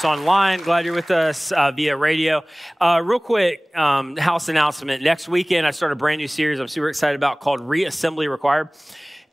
us online. Glad you're with us uh, via radio. Uh, real quick, um, house announcement. Next weekend, I start a brand new series I'm super excited about called Reassembly Required.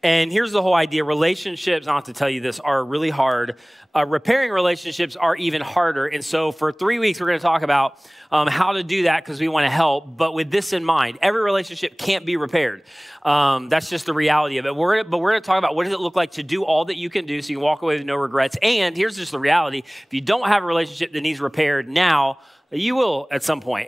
And here's the whole idea relationships, I have to tell you this, are really hard. Uh, repairing relationships are even harder. And so, for three weeks, we're going to talk about um, how to do that because we want to help. But with this in mind, every relationship can't be repaired. Um, that's just the reality of it. We're but we're going to talk about what does it look like to do all that you can do so you can walk away with no regrets. And here's just the reality if you don't have a relationship that needs repaired now, you will at some point.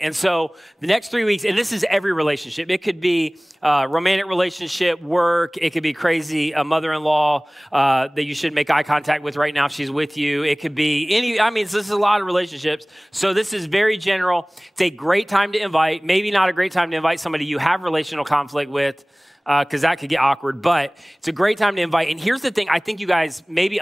And so the next three weeks, and this is every relationship. It could be a romantic relationship, work. It could be crazy, a mother-in-law uh, that you should make eye contact with right now if she's with you. It could be any. I mean, this is a lot of relationships. So this is very general. It's a great time to invite. Maybe not a great time to invite somebody you have relational conflict with because uh, that could get awkward. But it's a great time to invite. And here's the thing I think you guys maybe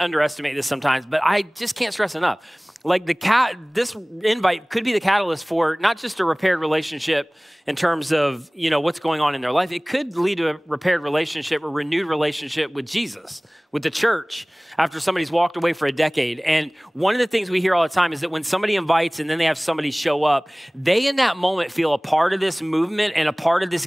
underestimate this sometimes, but I just can't stress enough like the cat this invite could be the catalyst for not just a repaired relationship in terms of you know what's going on in their life. It could lead to a repaired relationship a renewed relationship with jesus with the church after somebody's walked away for a decade. And one of the things we hear all the time is that when somebody invites and then they have somebody show up they in that moment feel a part of this movement and a part of this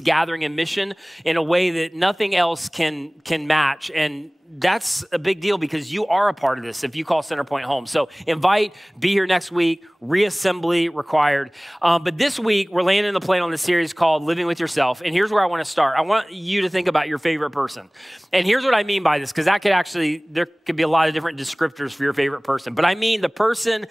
gathering and mission in a way that nothing else can can match. And that's a big deal because you are a part of this if you call Centerpoint home. So invite, be here next week, reassembly required. Um, but this week, we're landing the plane on the series called Living with Yourself. And here's where I want to start. I want you to think about your favorite person. And here's what I mean by this, because that could actually, there could be a lot of different descriptors for your favorite person. But I mean the person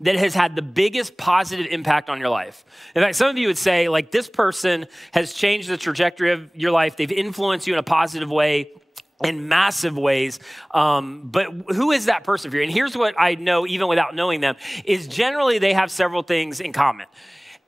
that has had the biggest positive impact on your life. In fact, some of you would say, like, this person has changed the trajectory of your life. They've influenced you in a positive way in massive ways. Um, but who is that person for you? And here's what I know, even without knowing them, is generally they have several things in common.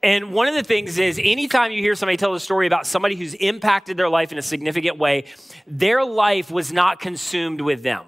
And one of the things is, anytime you hear somebody tell a story about somebody who's impacted their life in a significant way, their life was not consumed with them.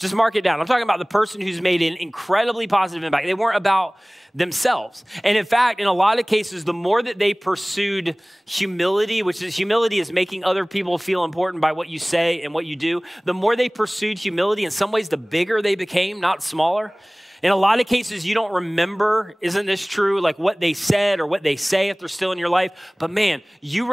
Just mark it down. I'm talking about the person who's made an incredibly positive impact. They weren't about themselves. And in fact, in a lot of cases, the more that they pursued humility, which is humility is making other people feel important by what you say and what you do, the more they pursued humility, in some ways, the bigger they became, not smaller. In a lot of cases, you don't remember, isn't this true? Like what they said or what they say if they're still in your life. But man, you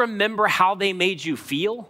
remember how they made you feel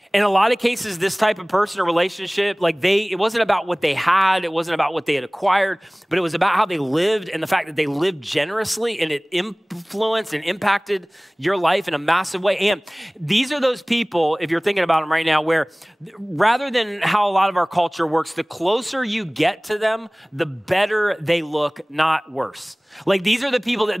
in a lot of cases this type of person or relationship like they it wasn't about what they had it wasn't about what they had acquired but it was about how they lived and the fact that they lived generously and it influenced and impacted your life in a massive way. And these are those people if you're thinking about them right now where rather than how a lot of our culture works the closer you get to them the better they look not worse like these are the people that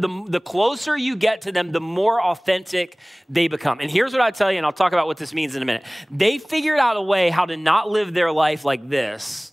the, the closer you get to them, the more authentic they become. And here's what I tell you, and I'll talk about what this means in a minute. They figured out a way how to not live their life like this.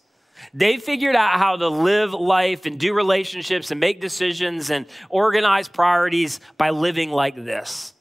They figured out how to live life and do relationships and make decisions and organize priorities by living like this.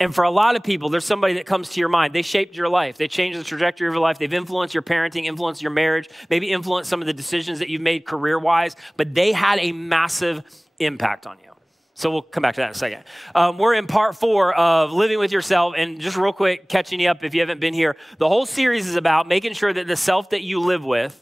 And for a lot of people, there's somebody that comes to your mind. They shaped your life. They changed the trajectory of your life. They've influenced your parenting, influenced your marriage, maybe influenced some of the decisions that you've made career wise, but they had a massive impact on you. So we'll come back to that in a second. Um, we're in part four of living with yourself, and just real quick, catching you up if you haven't been here. The whole series is about making sure that the self that you live with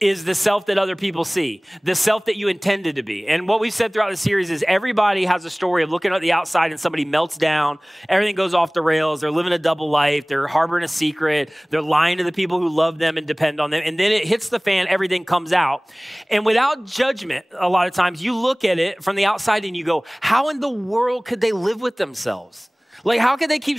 is the self that other people see, the self that you intended to be. And what we've said throughout the series is everybody has a story of looking at the outside and somebody melts down, everything goes off the rails, they're living a double life, they're harboring a secret, they're lying to the people who love them and depend on them. And then it hits the fan, everything comes out. And without judgment, a lot of times you look at it from the outside and you go, how in the world could they live with themselves? Like, how could they keep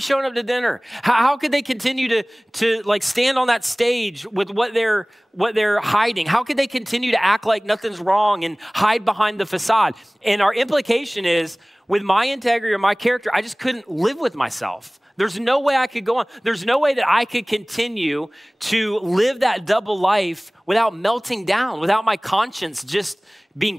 showing up to dinner? How, how could they continue to, to like stand on that stage with what they're, what they're hiding? How could they continue to act like nothing's wrong and hide behind the facade? And our implication is with my integrity or my character, I just couldn't live with myself. There's no way I could go on. There's no way that I could continue to live that double life without melting down, without my conscience just being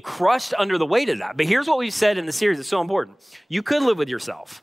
crushed under the weight of that. But here's what we've said in the series it's so important. You could live with yourself.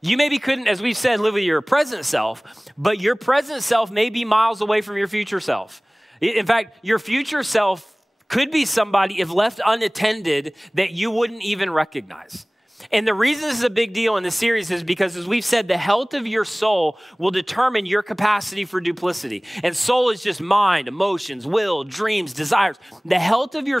You maybe couldn't, as we've said, live with your present self, but your present self may be miles away from your future self. In fact, your future self could be somebody, if left unattended, that you wouldn't even recognize. And the reason this is a big deal in this series is because, as we've said, the health of your soul will determine your capacity for duplicity. And soul is just mind, emotions, will, dreams, desires. The health of your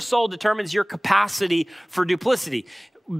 soul determines your capacity for duplicity.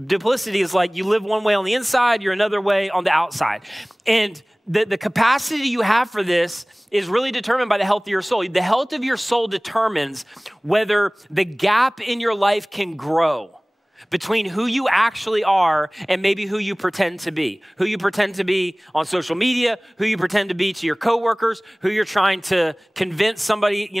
Duplicity is like you live one way on the inside, you're another way on the outside. And the, the capacity you have for this is really determined by the health of your soul. The health of your soul determines whether the gap in your life can grow between who you actually are and maybe who you pretend to be. Who you pretend to be on social media, who you pretend to be to your coworkers, who you're trying to convince somebody, you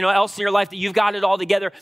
know, else in your life that you've got it all together.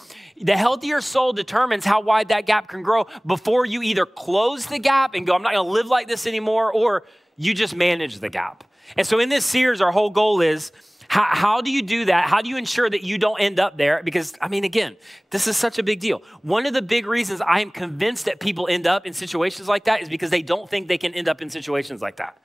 The healthier soul determines how wide that gap can grow before you either close the gap and go, I'm not going to live like this anymore, or you just manage the gap. And so in this series, our whole goal is how, how, do you do that? How do you ensure that you don't end up there? Because, I mean, again, this is such a big deal. One of the big reasons I am convinced that people end up in situations like that is because they don't think they can end up in situations like that.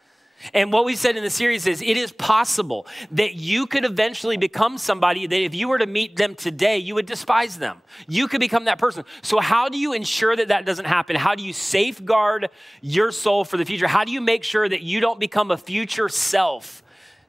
And what we said in the series is it is possible that you could eventually become somebody that if you were to meet them today, you would despise them. You could become that person. So, how do you ensure that that doesn't happen? How do you safeguard your soul for the future? How do you make sure that you don't become a future self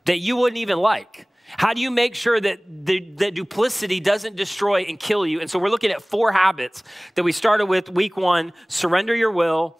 that you wouldn't even like? How do you make sure that the, duplicity doesn't destroy and kill you? And so we're looking at four habits that we started with week one surrender your will.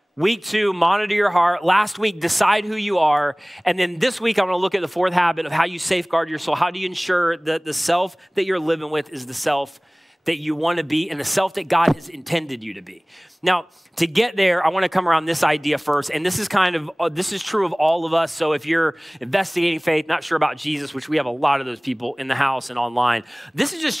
Week two, monitor your heart. Last week, decide who you are. And then this week, I'm going to look at the fourth habit of how you safeguard your soul. How do you ensure that the self that you're living with is the self that you want to be and the self that God has intended you to be. Now, to get there, I want to come around this idea first. And this is kind of, uh, this is true of all of us. So if you're investigating faith, not sure about Jesus, which we have a lot of those people in the house and online, this is just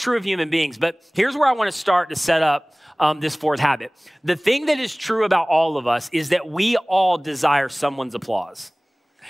true of human beings. But here's where I want to start to set up um, this fourth habit. The thing that is true about all of us is that we all desire someone's applause.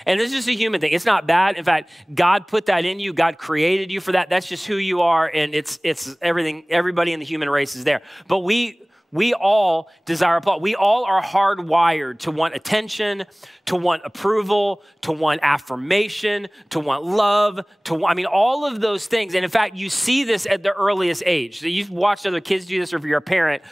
And this is a human thing. It's not bad. In fact, God put that in you. God created you for that. That's just who you are. And it's, it's everything, everybody in the human race is there. But we, we all desire applause. We all are hardwired to want attention, to want approval, to want affirmation, to want love, to want, I mean, all of those things. And in fact, you see this at the earliest age. So you've watched other kids do this, or if you're a parent,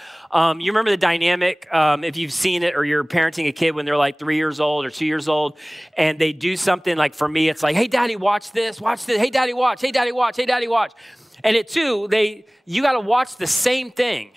um, you remember the dynamic, um, if you've seen it, or you're parenting a kid when they're like three years old or two years old, and they do something like for me, it's like, hey, daddy, watch this, watch this, hey, daddy, watch, hey, daddy, watch, hey, daddy, watch. And at two, they, you got to watch the same thing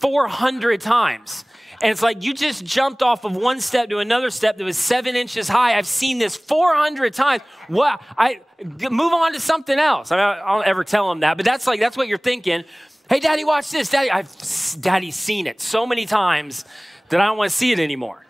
400 times. And it's like you just jumped off of one step to another step that was seven inches high. I've seen this 400 times. What? I move on to something else. I, mean, I don't ever tell them that, but that's like that's what you're thinking. Hey, Daddy, watch this. Daddy, I've Daddy's seen it so many times that I don't want to see it anymore.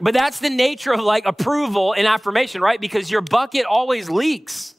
But that's the nature of like approval and affirmation, right? Because your bucket always leaks.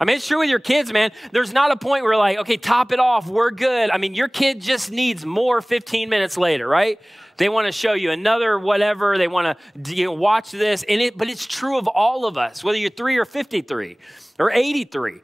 I mean, it's true with your kids, man. There's not a point where, like, okay, top it off, we're good. I mean, your kid just needs more 15 minutes later, right? They want to show you another whatever. They want to you know, watch this. And it, but it's true of all of us, whether you're three or 53 or 83.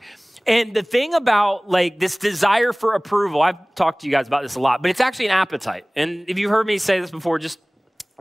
And the thing about like this desire for approval, I've talked to you guys about this a lot, but it's actually an appetite. And if you've heard me say this before, just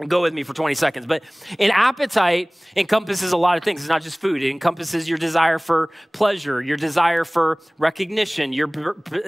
Go with me for 20 seconds. But an appetite encompasses a lot of things. It's not just food, it encompasses your desire for pleasure, your desire for recognition, your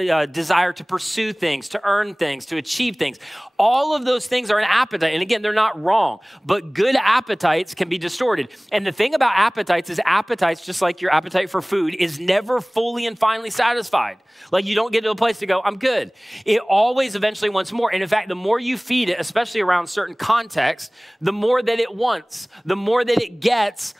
uh, desire to pursue things, to earn things, to achieve things. All of those things are an appetite. And again, they're not wrong, but good appetites can be distorted. And the thing about appetites is, appetites, just like your appetite for food, is never fully and finally satisfied. Like you don't get to a place to go, I'm good. It always eventually wants more. And in fact, the more you feed it, especially around certain contexts, context, the more that it wants, the more that it gets,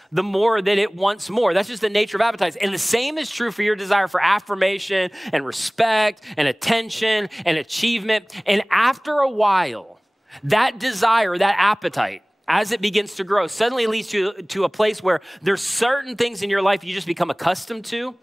the more that it wants more. That's just the nature of appetites. And the same is true for your desire for affirmation and respect and attention and achievement. And after a while, that desire, that appetite, as it begins to grow, suddenly leads to, to a place where there's certain things in your life you just become accustomed to.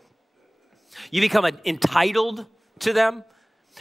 You become entitled to them.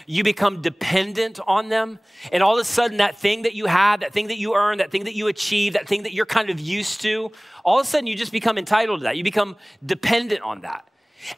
You become dependent on them. And all of a sudden, that thing that you have, that thing that you earn, that thing that you achieve, that thing that you're kind of used to, all of a sudden you just become entitled to that. You become dependent on that.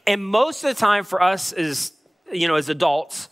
And most of the time for us as, you know, as adults,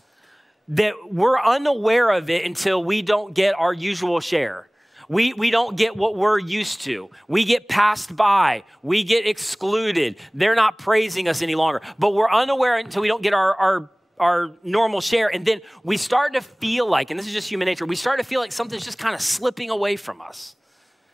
that we're unaware of it until we don't get our usual share. We, we don't get what we're used to. We get passed by. We get excluded. They're not praising us any longer. But we're unaware until we don't get our, our our normal share. And then we start to feel like, and this is just human nature, we start to feel like something's just kind of slipping away from us,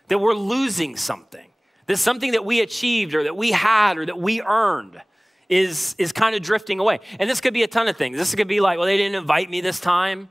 that we're losing something, that something that we achieved or that we had or that we earned is, is kind of drifting away. And this could be a ton of things. This could be like, well, they didn't invite me this time.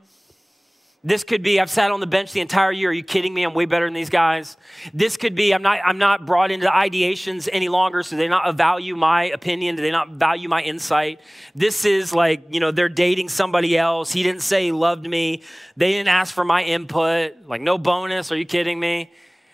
This could be, I've sat on the bench the entire year. Are you kidding me? I'm way better than these guys. This could be, I'm not, I'm not brought into ideations any longer, so they not value my opinion. Do they not value my insight? This is like, you know, they're dating somebody else. He didn't say he loved me. They didn't ask for my input. Like, no bonus. Are you kidding me?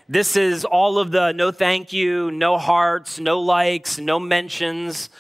This is all of the no thank you, no hearts, no likes, no mentions,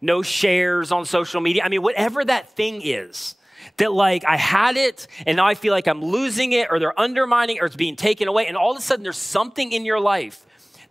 no shares on social media. I mean, whatever that thing is that like I had it and now I feel like I'm losing it or they're undermining or it's being taken away. And all of a sudden there's something in your life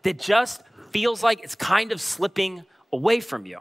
that just feels like it's kind of slipping away from you.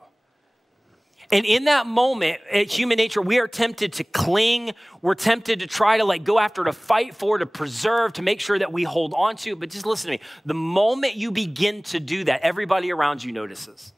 And in that moment, at human nature, we are tempted to cling. We're tempted to try to like go after, to fight for, to preserve, to make sure that we hold on to. But just listen to me. The moment you begin to do that, everybody around you notices.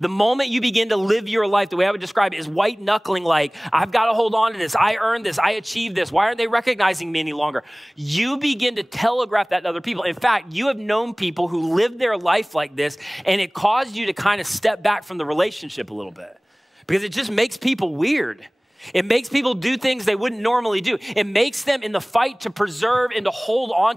The moment you begin to live your life, the way I would describe it is white knuckling, like, I've got to hold on to this. I earned this. I achieved this. Why aren't they recognizing me any longer? You begin to telegraph that to other people. In fact, you have known people who lived their life like this, and it caused you to kind of step back from the relationship a little bit because it just makes people weird. It makes people do things they wouldn't normally do. It makes them in the fight to preserve and to hold on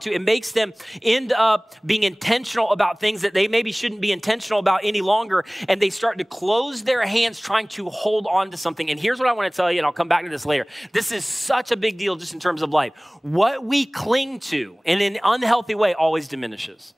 to. It makes them end up being intentional about things that they maybe shouldn't be intentional about any longer. And they start to close their hands trying to hold on to something. And here's what I want to tell you, and I'll come back to this later. This is such a big deal just in terms of life. What we cling to in an unhealthy way always diminishes.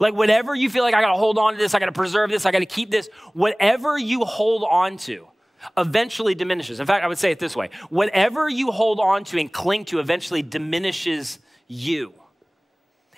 Like, whatever you feel like, I gotta hold on to this, I gotta preserve this, I gotta keep this, whatever you hold on to eventually diminishes. In fact, I would say it this way whatever you hold on to and cling to eventually diminishes you.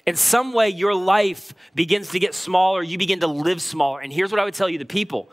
In some way, your life begins to get smaller, you begin to live smaller. And here's what I would tell you the people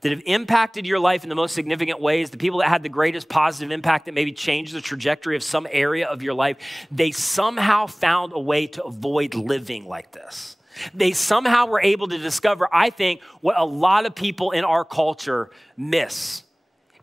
that have impacted your life in the most significant ways, the people that had the greatest positive impact that maybe changed the trajectory of some area of your life, they somehow found a way to avoid living like this. They somehow were able to discover, I think, what a lot of people in our culture miss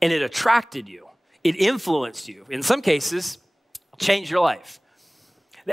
and it attracted you, it influenced you. In some cases, changed your life.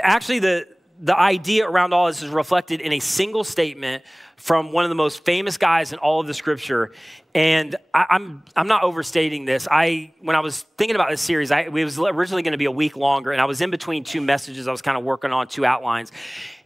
Actually, the, the idea around all this is reflected in a single statement from one of the most famous guys in all of the scripture. And I, am I'm, I'm not overstating this. I, when I was thinking about this series, I, it was originally going to be a week longer, and I was in between two messages. I was kind of working on two outlines.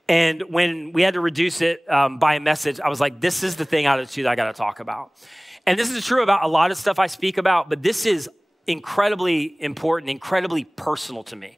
And when we had to reduce it um, by a message, I was like, this is the thing out of the two that I got to talk about. And this is true about a lot of stuff I speak about, but this is incredibly important, incredibly personal to me.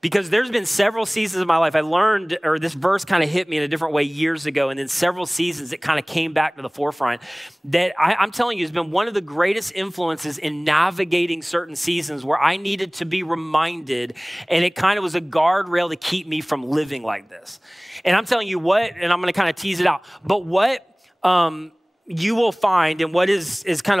Because there's been several seasons of my life I learned, or this verse kind of hit me in a different way years ago, and then several seasons it kind of came back to the forefront. That I, I'm telling you has been one of the greatest influences in navigating certain seasons where I needed to be reminded, and it kind of was a guardrail to keep me from living like this. And I'm telling you what, and I'm going to kind of tease it out, but what um, you will find, and what is, is kind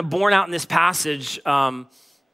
of borne out in this passage um,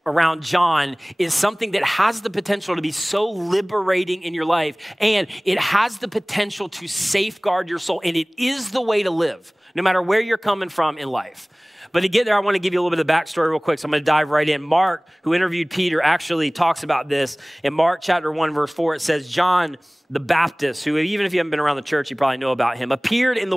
around John, is something that has the potential to be so liberating in your life, and it has the potential to safeguard your soul, and it is the way to live, no matter where you're coming from in life. But to get there, I want to give you a little bit of backstory real quick. So I'm going to dive right in. Mark, who interviewed Peter, actually talks about this. In Mark chapter 1, verse 4, it says, John the Baptist, who, even if you haven't been around the church, you probably know about him, appeared in the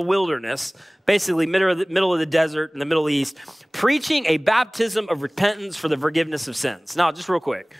wilderness, basically middle of the, middle of the desert in the Middle East, preaching a baptism of repentance for the forgiveness of sins. Now, just real quick.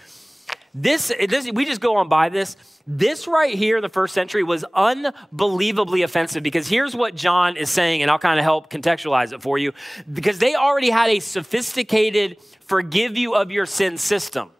This, this, we just go on by this. This right here in the first century was unbelievably offensive because here's what John is saying, and I'll kind of help contextualize it for you. Because they already had a sophisticated forgive you of your sin system.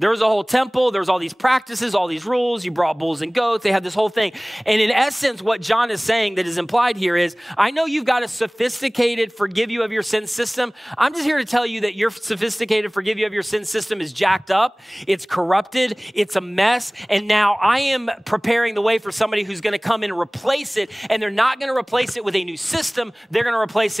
There was a whole temple, there was all these practices, all these rules. You brought bulls and goats, they had this whole thing. And in essence, what John is saying that is implied here is I know you've got a sophisticated forgive you of your sin system. I'm just here to tell you that your sophisticated forgive you of your sin system is jacked up, it's corrupted, it's a mess. And now I am preparing the way for somebody who's going to come and replace it. And they're not going to replace it with a new system, they're going to replace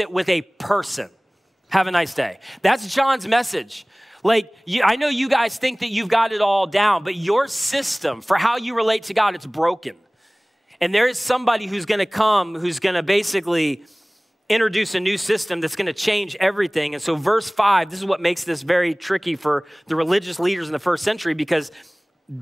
it with a person. Have a nice day. That's John's message. Like, you, I know you guys think that you've got it all down, but your system for how you relate to God, it's broken. And there is somebody who's gonna come who's gonna basically introduce a new system that's going to change everything. And so, verse five, this is what makes this very tricky for the religious leaders in the first century because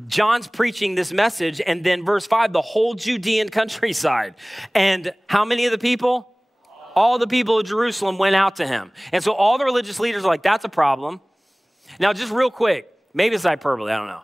John's preaching this message, and then verse five, the whole Judean countryside. And how many of the people? All the people of Jerusalem went out to him. And so, all the religious leaders are like, that's a problem. Now, just real quick, maybe it's hyperbole, I don't know.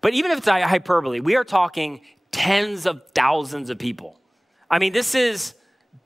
But even if it's hyperbole, we are talking tens of thousands of people. I mean, this is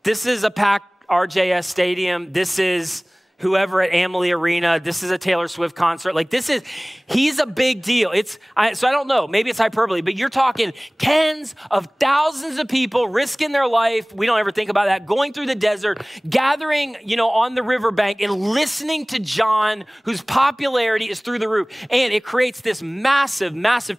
this is a packed RJS stadium. This is whoever at Amalie Arena. This is a Taylor Swift concert. Like this is, he's a big deal. It's I, so I don't know. Maybe it's hyperbole, but you're talking tens of thousands of people risking their life. We don't ever think about that. Going through the desert, gathering, you know, on the riverbank and listening to John, whose popularity is through the roof, and it creates this massive, massive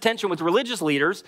tension with religious leaders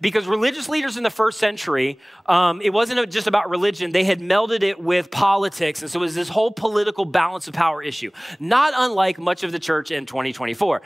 because religious leaders in the first century, um, it wasn't just about religion, they had melded it with politics. And so it was this whole political balance of power issue, not unlike much of the church in 2024.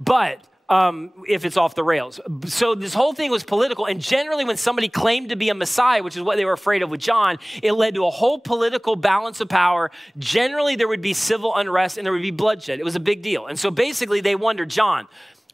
But um, if it's off the rails. So this whole thing was political. And generally, when somebody claimed to be a Messiah, which is what they were afraid of with John, it led to a whole political balance of power. Generally, there would be civil unrest and there would be bloodshed. It was a big deal. And so basically, they wondered, John,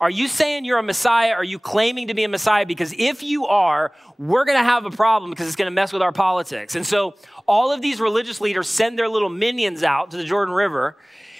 are you saying you're a Messiah? Are you claiming to be a Messiah? Because if you are, we're going to have a problem because it's going to mess with our politics. And so all of these religious leaders send their little minions out to the Jordan River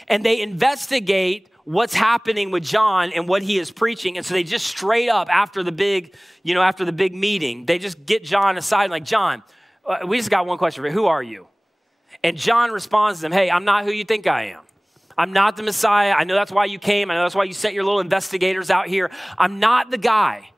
and they investigate what's happening with John and what he is preaching. And so they just straight up after the big, you know, after the big meeting, they just get John aside and like, John, uh, we just got one question for you. Who are you? And John responds to them, Hey, I'm not who you think I am. I'm not the Messiah. I know that's why you came. I know that's why you sent your little investigators out here. I'm not the guy.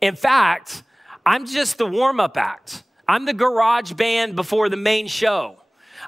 In fact, I'm just the warm up act. I'm the garage band before the main show.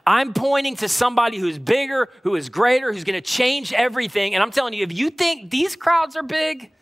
I'm pointing to somebody who's bigger, who is greater, who's going to change everything. And I'm telling you, if you think these crowds are big,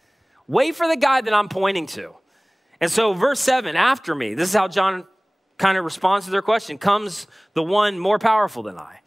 wait for the guy that I'm pointing to. And so, verse 7 after me, this is how John kind of responds to their question comes the one more powerful than I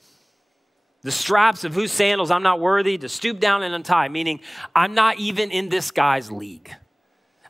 the straps of whose sandals I'm not worthy to stoop down and untie, meaning I'm not even in this guy's league.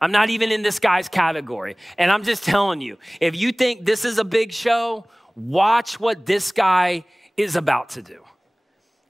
I'm not even in this guy's category. And I'm just telling you, if you think this is a big show, watch what this guy is about to do.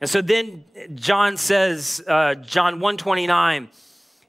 And so then John says, uh, John 129,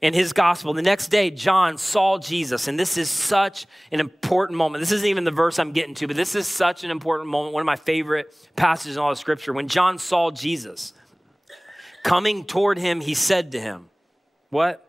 in his gospel. The next day, John saw Jesus, and this is such an important moment. This isn't even the verse I'm getting to, but this is such an important moment, one of my favorite passages in all of Scripture. When John saw Jesus coming toward him, he said to him, What?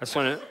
I just want to,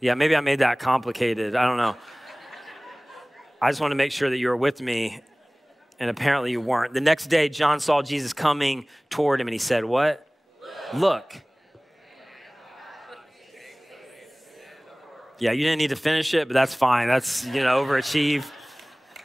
yeah, maybe I made that complicated. I don't know. I just want to make sure that you were with me, and apparently you weren't. The next day, John saw Jesus coming toward him, and he said, What? Look. Yeah, you didn't need to finish it, but that's fine. That's, you know, overachieve.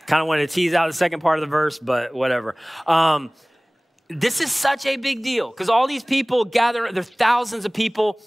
Kind of wanted to tease out the second part of the verse, but whatever. Um, this is such a big deal because all these people gather, there's thousands of people.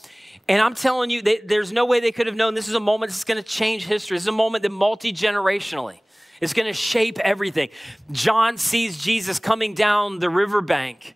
And I'm telling you, they, there's no way they could have known this is a moment that's going to change history. This is a moment that multi generationally is going to shape everything. John sees Jesus coming down the riverbank,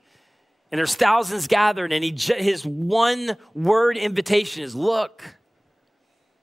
and there's thousands gathered, and he, his one word invitation is look.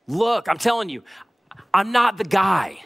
Look, I'm telling you, I'm not the guy.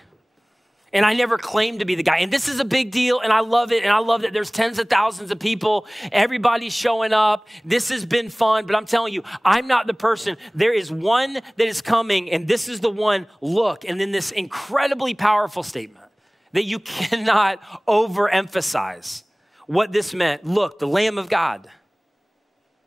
And I never claimed to be the guy. And this is a big deal, and I love it. And I love that there's tens of thousands of people. Everybody's showing up. This has been fun, but I'm telling you, I'm not the person. There is one that is coming, and this is the one. Look. And then this incredibly powerful statement that you cannot overemphasize what this meant. Look, the Lamb of God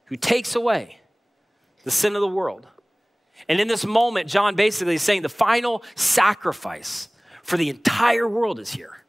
who takes away the sin of the world. And in this moment, John basically is saying the final sacrifice for the entire world is here.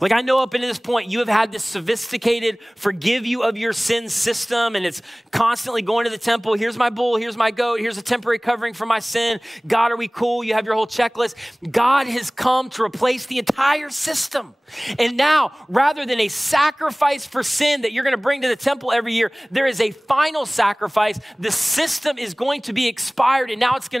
Like, I know up until this point, you have had this sophisticated forgive you of your sin system, and it's constantly going to the temple. Here's my bull, here's my goat, here's a temporary covering for my sin. God, are we cool? You have your whole checklist. God has come to replace the entire system. And now, rather than a sacrifice for sin that you're going to bring to the temple every year, there is a final sacrifice. The system is going to be expired, and now it's going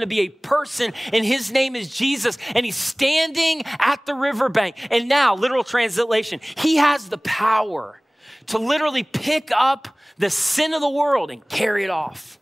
to be a person, and his name is Jesus, and he's standing at the riverbank. And now, literal translation, he has the power to literally pick up the sin of the world and carry it off.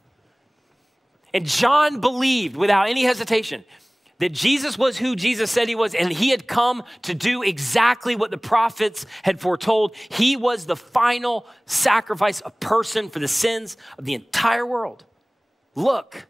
And John believed without any hesitation that Jesus was who Jesus said he was, and he had come to do exactly what the prophets had foretold. He was the final sacrifice, a person for the sins of the entire world. Look,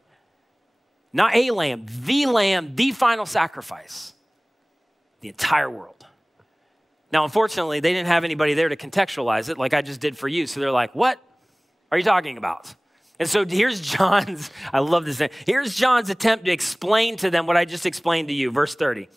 not a lamb, the lamb, the final sacrifice, the entire world. Now, unfortunately, they didn't have anybody there to contextualize it like I just did for you. So they're like, What are you talking about? And so here's John's, I love this. Here's John's attempt to explain to them what I just explained to you. Verse 30.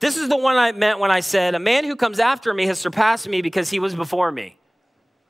This is the one I meant when I said, A man who comes after me has surpassed me because he was before me.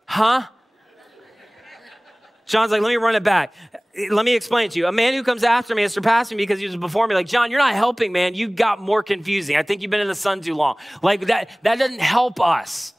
Huh? John's like, let me run it back. Let me explain to you. A man who comes after me has surpassed me because he was before me. Like, John, you're not helping, man. You got more confusing. I think you've been in the sun too long. Like, that, that doesn't help us.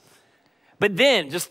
But then, just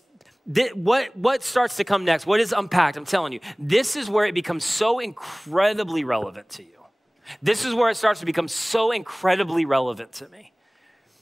what, what starts to come next? What is unpacked? I'm telling you, this is where it becomes so incredibly relevant to you. This is where it starts to become so incredibly relevant to me.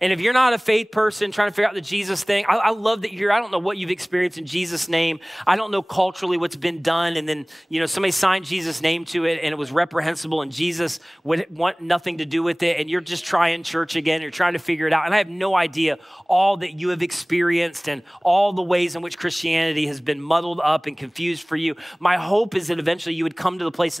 And if you're not a faith person trying to figure out the Jesus thing, I, I, love that you're, I don't know what you've experienced in Jesus' name. I don't know culturally what's been done. And then, you know, somebody signed Jesus' name to it and it was reprehensible and Jesus would want nothing to do with it. And you're just trying church again. You're trying to figure it out. And I have no idea all that you have experienced and all the ways in which Christianity has been muddled up and confused for you. My hope is that eventually you would come to the place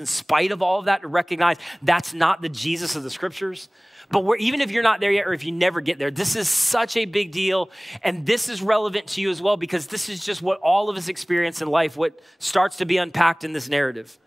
in spite of all of that to recognize that's not the Jesus of the scriptures. But even if you're not there yet, or if you never get there, this is such a big deal. And this is relevant to you as well because this is just what all of us experience in life, what starts to be unpacked in this narrative.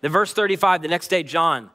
The verse 35, the next day, John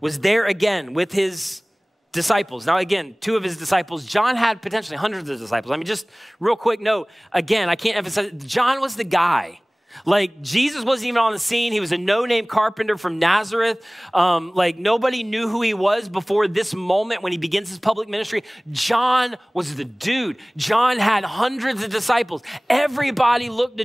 was there again with his disciples. Now, again, two of his disciples. John had potentially hundreds of disciples. I mean, just real quick note again, I can't emphasize, John was the guy like Jesus wasn't even on the scene. He was a no-name carpenter from Nazareth. Um, like nobody knew who he was before this moment when he begins his public ministry. John was the dude. John had hundreds of disciples. Everybody looked to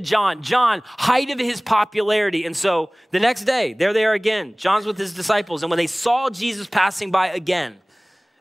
John. John, height of his popularity. And so the next day, there they are again. John's with his disciples. And when they saw Jesus passing by again,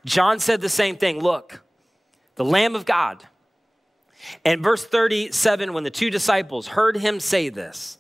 John said the same thing. Look, the Lamb of God and verse 37, when the two disciples heard him say this,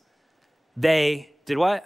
they did what?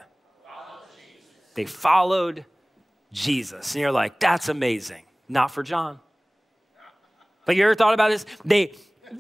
They followed Jesus. And you're like, that's amazing. Not for John. But you ever thought about this? They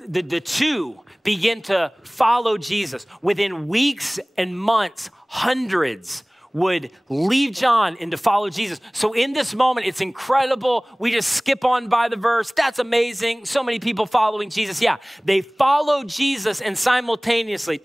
the, the two begin to follow Jesus. Within weeks and months, hundreds would leave John and to follow Jesus. So in this moment, it's incredible. We just skip on by the verse. That's amazing. So many people following Jesus. Yeah, they followed Jesus and simultaneously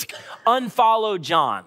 unfollowed John.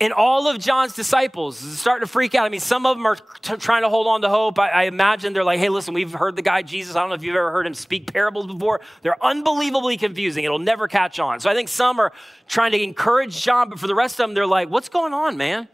And all of John's disciples is starting to freak out. I mean, some of them are trying to hold on to hope. I, I, imagine they're like, hey, listen, we've heard the guy Jesus. I don't know if you've ever heard him speak parables before. They're unbelievably confusing. It'll never catch on. So I think some are trying to encourage John, but for the rest of them, they're like, what's going on, man?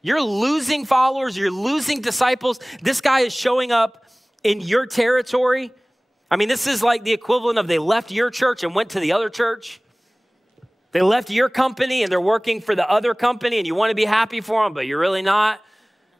You're losing followers, you're losing disciples. This guy is showing up in your territory. I mean, this is like the equivalent of they left your church and went to the other church. They left your company and they're working for the other company and you want to be happy for them, but you're really not.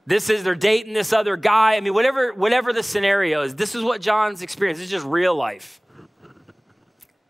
This is they're dating this other guy. I mean, whatever, whatever the scenario is, this is what John's experience. It's just real life.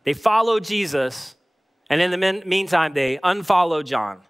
They follow Jesus, and in the meantime, they unfollow John.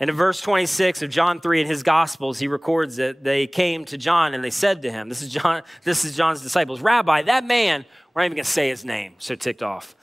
And in verse 26 of John 3 in his Gospels, he records that they came to John and they said to him, This is John, this is John's disciples, Rabbi, that man, we're not even gonna say his name, so ticked off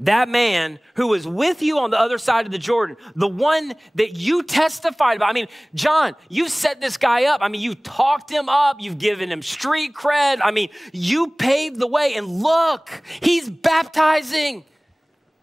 that man who was with you on the other side of the Jordan, the one that you testified about. I mean, John, you set this guy up. I mean, you talked him up, you've given him street cred. I mean, you paved the way, and look, he's baptizing.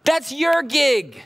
That's your gig.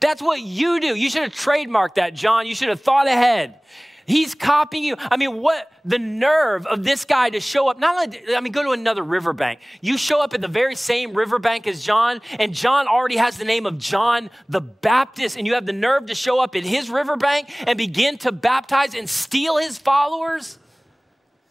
That's what you do. You should have trademarked that, John. You should have thought ahead. He's copying you. I mean, what the nerve of this guy to show up? Not only, I mean, go to another riverbank. You show up at the very same riverbank as John, and John already has the name of John the Baptist, and you have the nerve to show up at his riverbank and begin to baptize and steal his followers?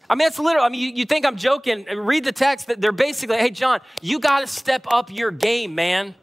I mean, it's literal. I mean, you, you think I'm joking. Read the text that they're basically, hey, John, you got to step up your game, man,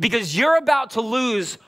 because you're about to lose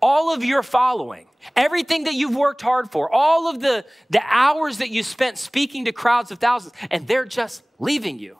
all of your following. Everything that you've worked hard for, all of the, the hours that you spent speaking to crowds of thousands, and they're just leaving you.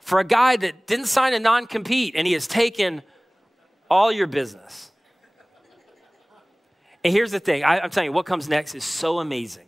For a guy that didn't sign a non compete and he has taken all your business. And here's the thing I, I'm telling you, what comes next is so amazing.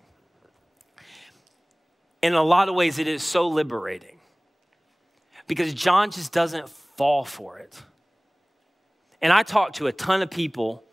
In a lot of ways, it is so liberating because John just doesn't fall for it. And I talked to a ton of people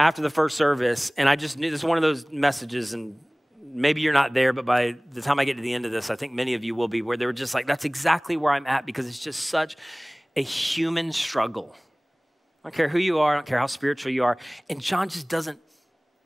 after the first service, and I just knew this is one of those messages, and maybe you're not there, but by the time I get to the end of this, I think many of you will be, where they were just like, that's exactly where I'm at because it's just such a human struggle. I don't care who you are, I don't care how spiritual you are. And John just doesn't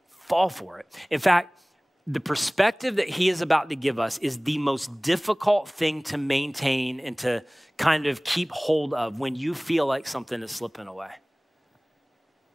fall for it. In fact, the perspective that he is about to give us is the most difficult thing to maintain and to kind of keep hold of when you feel like something is slipping away.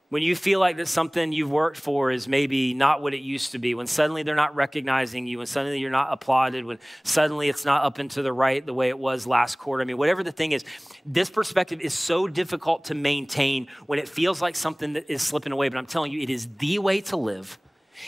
When you feel like that something you've worked for is maybe not what it used to be, when suddenly they're not recognizing you, when suddenly you're not applauded, when suddenly it's not up and to the right the way it was last quarter. I mean, whatever the thing is, this perspective is so difficult to maintain when it feels like something that is slipping away. But I'm telling you, it is the way to live.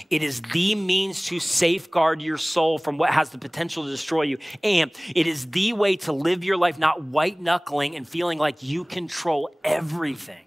It is the means to safeguard your soul from what has the potential to destroy you. And it is the way to live your life not white knuckling and feeling like you control everything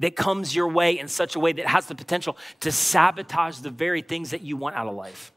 that comes your way in such a way that has the potential to sabotage the very things that you want out of life.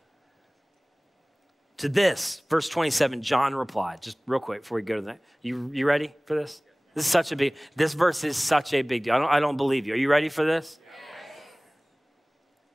To this, verse 27, John replied, just real quick before we go to that. You, you ready for this? This is such a big, this verse is such a big deal. I don't, I don't believe you. Are you ready for this? Yes.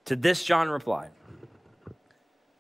To this, John replied,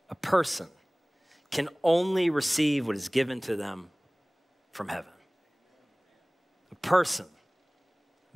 a person can only receive what is given to them from heaven. A person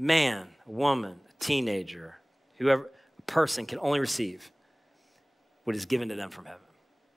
man, a woman, a teenager, whoever, a person can only receive what is given to them from heaven.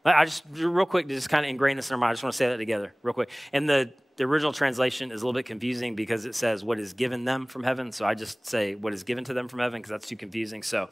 I just, real quick, to just kind of ingrain this in our mind, I just want to say that together, real quick. And the, the original translation is a little bit confusing because it says what is given them from heaven. So I just say what is given to them from heaven because that's too confusing. So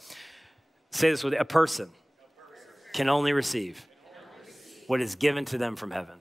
say this with a person can only receive what is given to them from heaven.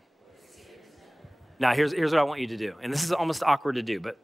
Now, here's, here's what I want you to do. And this is almost awkward to do, but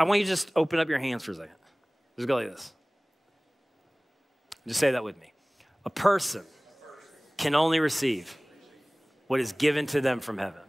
I want you to just open up your hands for a second. Just go like this. Just say that with me. A person can only receive what is given to them from heaven.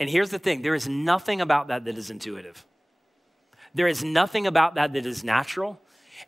And here's the thing there is nothing about that that is intuitive. There is nothing about that that is natural.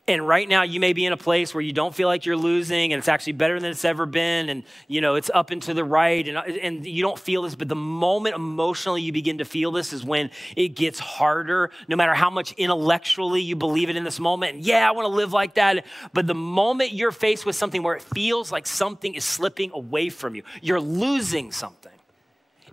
And right now, you may be in a place where you don't feel like you're losing, and it's actually better than it's ever been, and you know it's up and to the right, and, and you don't feel this. But the moment emotionally you begin to feel this is when it gets harder. No matter how much intellectually you believe it in this moment, and yeah, I want to live like that. But the moment you're faced with something where it feels like something is slipping away from you, you're losing something.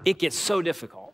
It gets so difficult.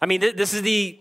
I mean, this is the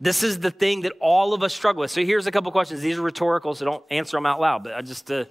this is the thing that all of us struggle with. So here's a couple questions. These are rhetorical, so don't answer them out loud, but I just to uh,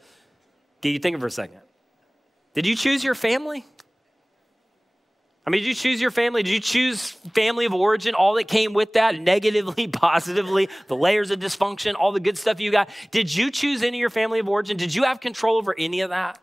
get you thinking for a second. Did you choose your family? I mean, did you choose your family? Did you choose family of origin, all that came with that, negatively, positively, the layers of dysfunction, all the good stuff you got? Did you choose any of your family of origin? Did you have control over any of that?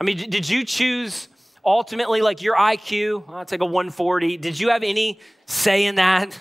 I mean, did you choose ultimately like your IQ? I'll take a 140. Did you have any say in that?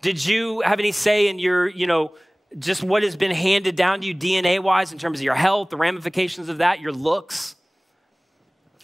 Did you have any say in your, you know, just what has been handed down to you DNA wise in terms of your health, the ramifications of that, your looks?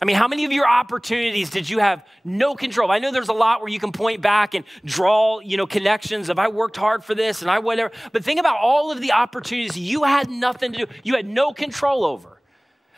I mean, how many of your opportunities did you have no control? I know there's a lot where you can point back and draw, you know, connections of I worked hard for this and I whatever. But think about all of the opportunities you had nothing to do. You had no control over.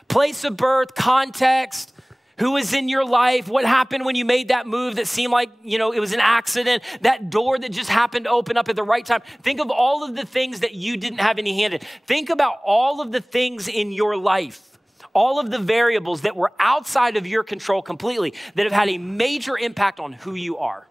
Place of birth, context, who was in your life, what happened when you made that move that seemed like, you know, it was an accident, that door that just happened to open up at the right time. Think of all of the things that you didn't have any hand in. Think about all of the things in your life, all of the variables that were outside of your control completely that have had a major impact on who you are.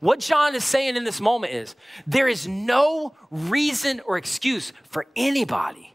What John is saying in this moment is there is no reason or excuse for anybody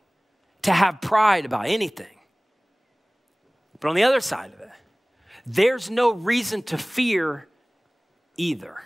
to have pride about anything. But on the other side of it, there's no reason to fear either.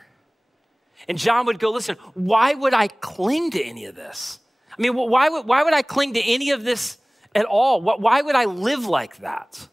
And John would go, listen, why would I cling to any of this? I mean, why would, why would I cling to any of this at all? Why would I live like that?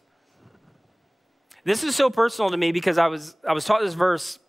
This is so personal to me because I was, I was taught this verse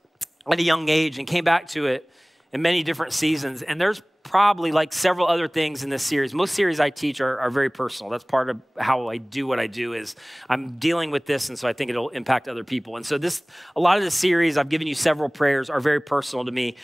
at a young age and came back to it in many different seasons. And there's probably like several other things in this series most series i teach are, are, very personal that's part of how i do what i do is i'm dealing with this and so i think it'll impact other people and so this a lot of the series i've given you several prayers are very personal to me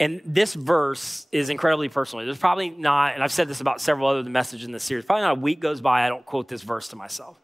And this verse is incredibly personal. There's probably not, and I've said this about several other messages in this series, probably not a week goes by I don't quote this verse to myself.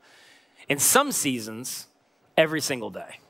In some seasons, every single day.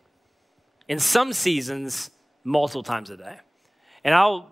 In some seasons, multiple times a day. And I'll,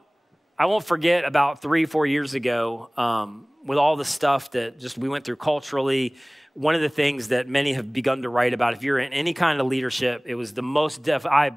I won't forget about three, four years ago, um, with all the stuff that just we went through culturally, one of the things that many have begun to write about, if you're in any kind of leadership, it was the most def, I,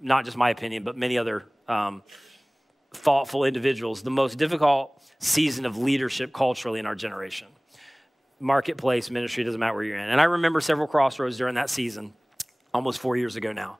not just my opinion, but many other um, thoughtful individuals, the most difficult season of leadership culturally in our generation. Marketplace, ministry, doesn't matter where you're in. And I remember several crossroads during that season, almost four years ago now,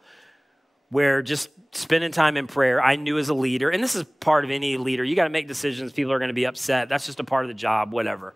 where just spending time in prayer, I knew as a leader, and this is part of any leader, you got to make decisions, people are going to be upset. That's just a part of the job, whatever.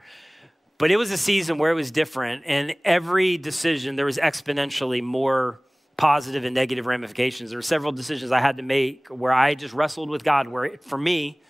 But it was a season where it was different, and every decision, there was exponentially more positive and negative ramifications. There were several decisions I had to make where I just wrestled with God, where for me,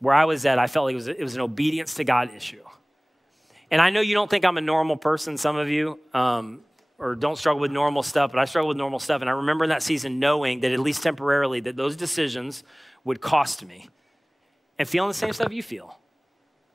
where I was at, I felt like it was, it was an obedience to God issue. And I know you don't think I'm a normal person, some of you, um, or don't struggle with normal stuff, but I struggle with normal stuff. And I remember in that season knowing that at least temporarily that those decisions would cost me and feeling the same stuff you feel.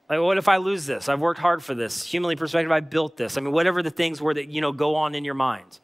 Like, what if I lose this? I've worked hard for this. Humanly perspective, I built this. I mean, whatever the things were that, you know, go on in your mind.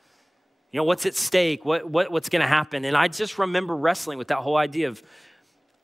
You know, what's at stake? What, what, what's going to happen? And I just remember wrestling with that whole idea of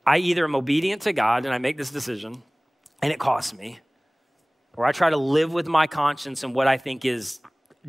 I either am obedient to God and I make this decision and it costs me, or I try to live with my conscience and what I think is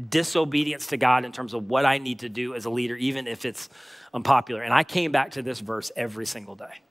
disobedience to God in terms of what I need to do as a leader, even if it's unpopular. And I came back to this verse every single day.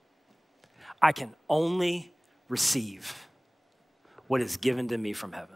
I can only receive what is given to me from heaven.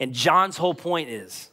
And John's whole point is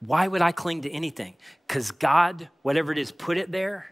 why would I cling to anything? Because God, whatever it is, put it there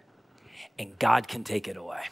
and God can take it away.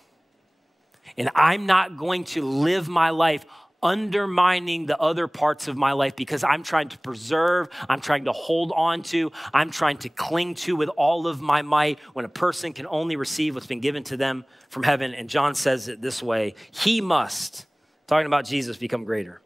And I'm not going to live my life undermining the other parts of my life because I'm trying to preserve, I'm trying to hold on to, I'm trying to cling to with all of my might when a person can only receive what's been given to them from heaven. And John says it this way He must talking about Jesus, become greater.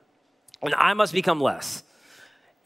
And I must become less.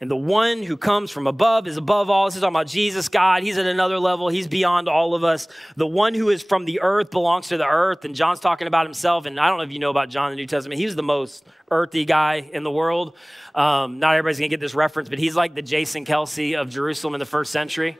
And the one who comes from above is above all. This is talking about Jesus, God. He's at another level. He's beyond all of us. The one who is from the earth belongs to the earth. And John's talking about himself. And I don't know if you know about John in the New Testament. He's the most earthy guy in the world. Um, not everybody's going to get this reference, but he's like the Jason Kelce of Jerusalem in the first century.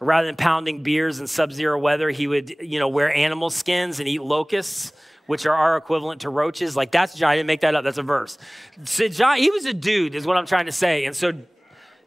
Rather than pounding beers in sub zero weather, he would, you know, wear animal skins and eat locusts which are our equivalent to roaches. Like that's John. I didn't make that up. That's a verse. So John, he was a dude, is what I'm trying to say. And so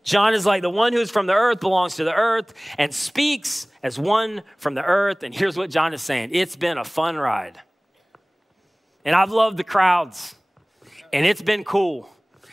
John is like the one who's from the earth belongs to the earth and speaks as one from the earth. And here's what John is saying it's been a fun ride. And I've loved the crowds, and it's been cool.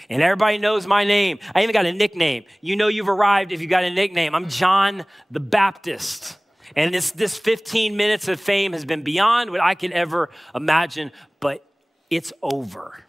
And everybody knows my name. I even got a nickname. You know you've arrived if you got a nickname. I'm John the Baptist. And this, this 15 minutes of fame has been beyond what I could ever imagine, but it's over.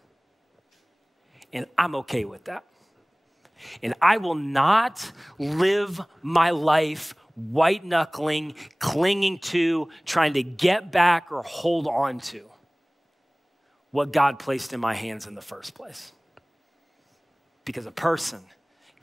And I'm okay with that. And I will not live my life white knuckling, clinging to, trying to get back or hold on to what God placed in my hands in the first place. Because a person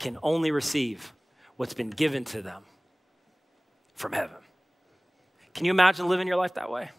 can only receive what's been given to them from heaven. Can you imagine living your life that way?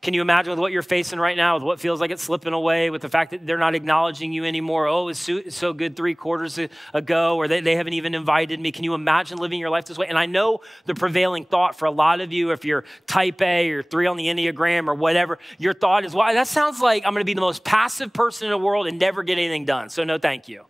Can you imagine with what you're facing right now, with what feels like it's slipping away, with the fact that they're not acknowledging you anymore? Oh, it's so, so good three quarters ago, or they, they haven't even invited me. Can you imagine living your life this way? And I know the prevailing thought for a lot of you, if you're type A or three on the Enneagram or whatever, your thought is, well, that sounds like I'm going to be the most passive person in the world and never get anything done. So, no, thank you.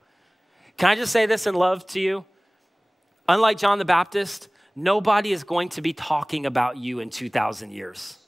Can I just say this in love to you? Unlike John the Baptist, nobody is going to be talking about you in 2,000 years.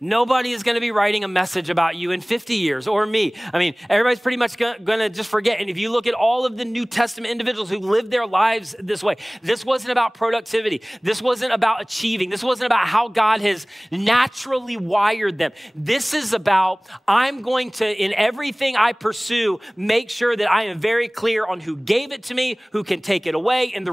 Nobody is going to be writing a message about you in 50 years or me. I mean, everybody's pretty much going to just forget. And if you look at all of the New Testament individuals who lived their lives this way, this wasn't about productivity. This wasn't about achieving. This wasn't about how God has naturally wired them. This is about I'm going to, in everything I pursue, make sure that I am very clear on who gave it to me, who can take it away. And the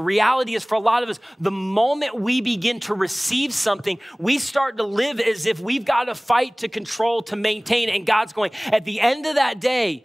reality is, for a lot of us, the moment we begin to receive something, we start to live as if we've got got to fight to control, to maintain. And God's going, at the end of that day,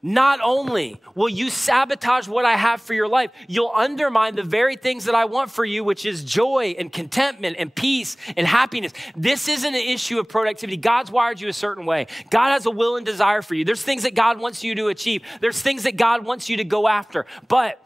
not only will you sabotage what I have for your life, you'll undermine the very things that I want for you, which is joy and contentment and peace and happiness. This isn't an issue of productivity. God's wired you a certain way. God has a will and desire for you. There's things that God wants you to achieve, there's things that God wants you to go after. But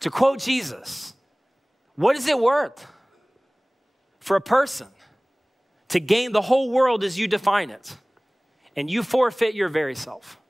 to quote Jesus, what is it worth for a person to gain the whole world as you define it and you forfeit your very self?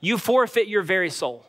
you forfeit your very soul.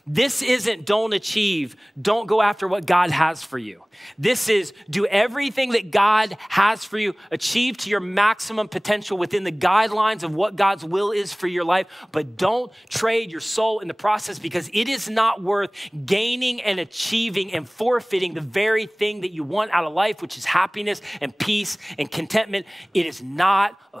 This isn't don't achieve, don't go after what God has for you. This is do everything that God has for you, achieve to your maximum potential within the guidelines of what God's will is for your life, but don't trade your soul in the process because it is not worth gaining and achieving and forfeiting the very thing that you want out of life, which is happiness and peace and contentment. It is not a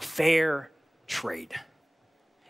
fair trade.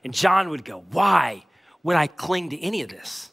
And John would go, Why would I cling to any of this?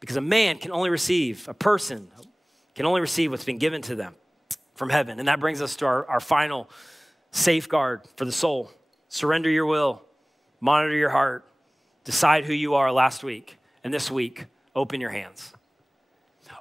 Because a man can only receive, a person can only receive what's been given to them from heaven. And that brings us to our, our final safeguard for the soul surrender your will, monitor your heart, decide who you are last week. And this week, open your hands.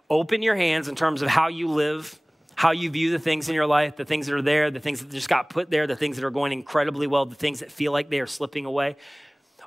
Open your hands in terms of how you live, how you view the things in your life, the things that are there, the things that just got put there, the things that are going incredibly well, the things that feel like they are slipping away.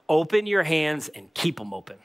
Open your hands and keep them open.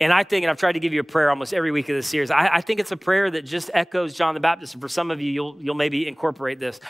And I think, and I've tried to give you a prayer almost every week of this series, I, I think it's a prayer that just echoes John the Baptist. And for some of you, you'll, you'll maybe incorporate this.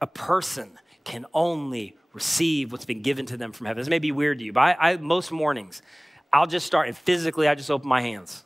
A person can only receive what's been given to them from heaven. This may be weird to you, but I, I most mornings, I'll just start, and physically, I just open my hands.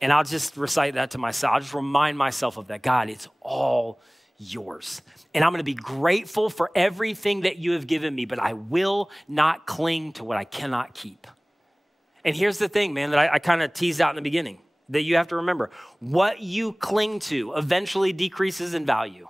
And I'll just recite that to myself. I'll just remind myself of that. God, it's all yours. And I'm going to be grateful for everything that you have given me, but I will not cling to what I cannot keep. And here's the thing, man, that I, I kind of teased out in the beginning that you have to remember what you cling to eventually decreases in value.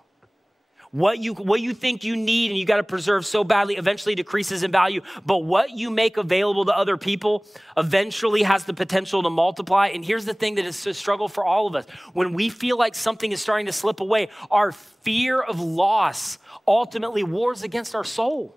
What you, what you think you need and you got to preserve so badly eventually decreases in value. But what you make available to other people eventually has the potential to multiply. And here's the thing that is a struggle for all of us. When we feel like something is starting to slip away, our fear of loss ultimately wars against our soul.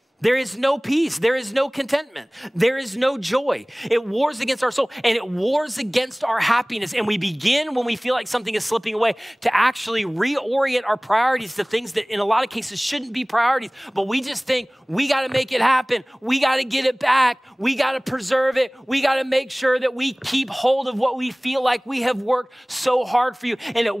There is no peace. There is no contentment. There is no joy. It wars against our soul and it wars against our happiness. And we begin when we feel like something is slipping away to actually reorient our priorities to things that in a lot of cases shouldn't be priorities. But we just think we got to make it happen. We got to get it back. We got to preserve it. We got to make sure that we keep hold of what we feel like we have worked so hard for you. And it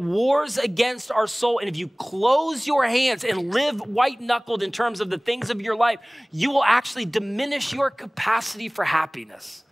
wars against our soul. And if you close your hands and live white knuckled in terms of the things of your life, you will actually diminish your capacity for happiness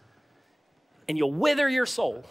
and you'll wither your soul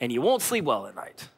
and you won't sleep well at night.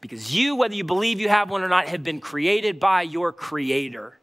Because you, whether you believe you have one or not, have been created by your creator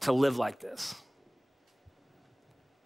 to live like this.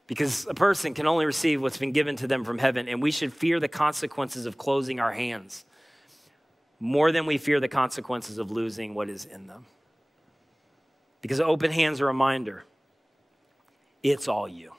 Because a person can only receive what's been given to them from heaven, and we should fear the consequences of closing our hands more than we fear the consequences of losing what is in them. Because open hands are a reminder it's all you.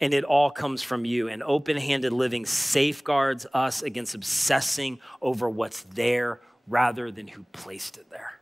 And it all comes from you. And open handed living safeguards us against obsessing over what's there rather than who placed it there.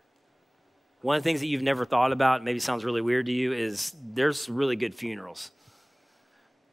One of the things that you've never thought about, maybe sounds really weird to you, is there's really good funerals.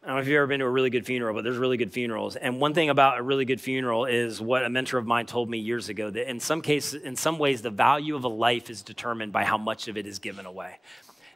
I don't know if you've ever been to a really good funeral, but there's really good funerals. And one thing about a really good funeral is what a mentor of mine told me years ago that in some cases, in some ways, the value of a life is determined by how much of it is given away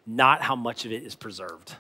not how much of it is preserved.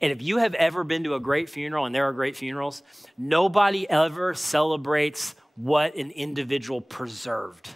And if you have ever been to a great funeral, and there are great funerals, nobody ever celebrates what an individual preserved.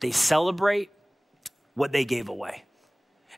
They celebrate what they gave away.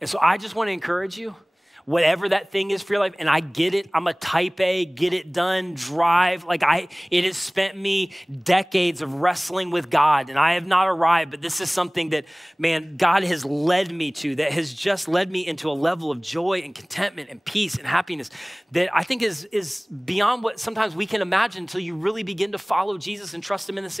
And so I just want to encourage you whatever that thing is for your life. And I get it. I'm a type A, get it done, drive. Like I, it has spent me decades of wrestling with God and I have not arrived, but this is something that, man, God has led me to that has just led me into a level of joy and contentment and peace and happiness that I think is, is beyond what sometimes we can imagine until you really begin to follow Jesus and trust him in this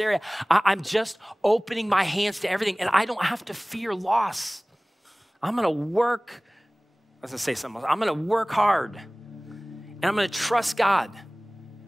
area. I, I'm just opening my hands to everything and I don't have to fear loss. I'm going to work was to say something else. I'm to work hard and I'm to trust God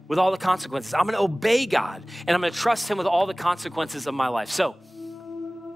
with all the consequences. I'm to obey God and I'm to trust Him with all the consequences of my life. So,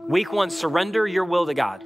week one, surrender your will to God.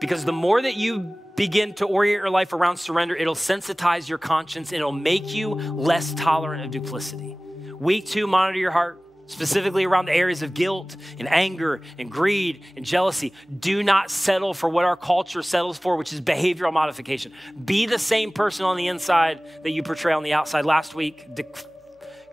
Because the more that you begin to orient your life around surrender, it'll sensitize your conscience and it'll make you less tolerant of duplicity. Week two, monitor your heart, specifically around the areas of guilt and anger and greed and jealousy. Do not settle for what our culture settles for, which is behavioral modification. Be the same person on the inside that you portray on the outside. Last week,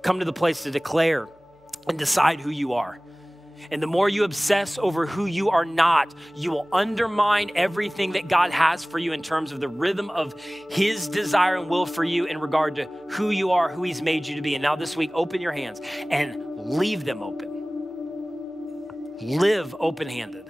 come to the place to declare and decide who you are. And the more you obsess over who you are not, you will undermine everything that God has for you in terms of the rhythm of His desire and will for you in regard to who you are, who He's made you to be. And now this week, open your hands and leave them open. Live open handed.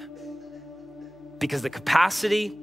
Because the capacity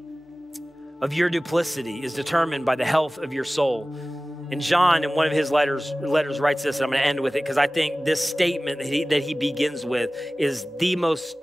of your duplicity is determined by the health of your soul. And John, in one of his letters, letters writes this, and I'm going to end with it because I think this statement that he, that he begins with is the most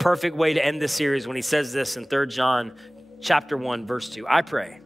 perfect way to end this series when he says this in 3 John chapter 1, verse 2. I pray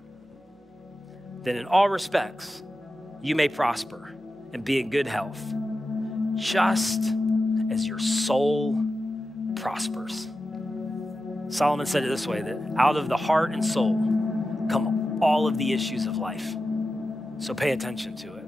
that in all respects you may prosper and be in good health, just as your soul prospers. Solomon said it this way that out of the heart and soul come all of the issues of life. So pay attention to it.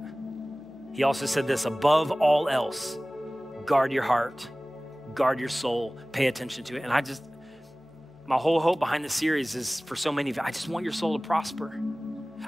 He also said this above all else, guard your heart, guard your soul, pay attention to it. And I just, my whole hope behind the series is for so many of you, I just want your soul to prosper.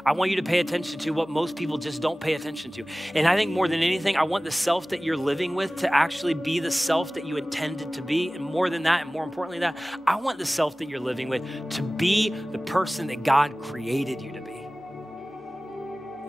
I want you to pay attention to what most people just don't pay attention to. And I think more than anything, I want the self that you're living with to actually be the self that you intended to be. And more than that, and more importantly, that, I want the self that you're living with to be the person that God created you to be.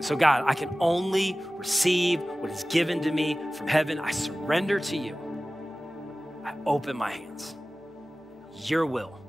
So, God, I can only receive what is given to me from heaven. I surrender to you. I open my hands. Your will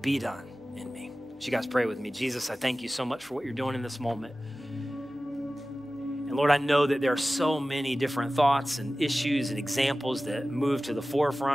be done in me. Would you guys pray with me? Jesus, I thank you so much for what you're doing in this moment. And Lord, I know that there are so many different thoughts and issues and examples that move to the forefront.